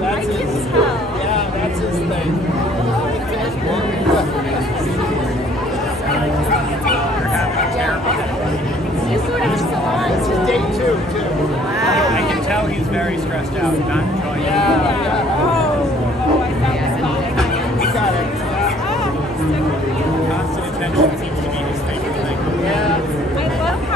That's his, yeah, that's his thing. Wow. I can tell he's very stressed out, not enjoying yeah, yeah. Oh, oh, I found yeah. this. You got it. Oh, Constant attention.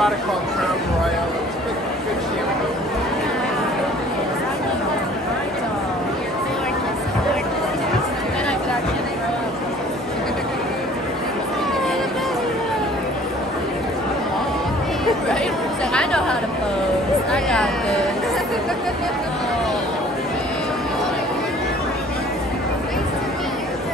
product called Crown Royale. It's a big, big champagne.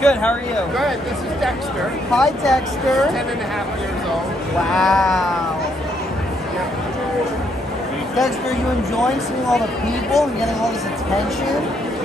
Good. How are you? Good. This is Dexter. Hi, Dexter. Ten and a half years old. Wow. Dexter, you enjoying seeing all the people and getting all this attention?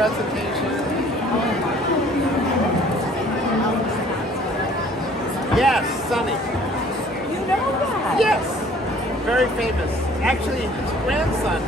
Presentation. Yes, Sonny. You know that? Yes. Very famous. Actually, his grandson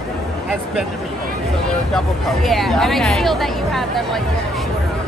has been to him, so they're a double coat. Yeah, and I feel that you have them like a little shorter.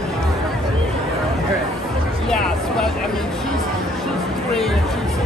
Yes, but I mean, she's she's three and she's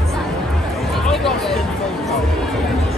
almost in full coat.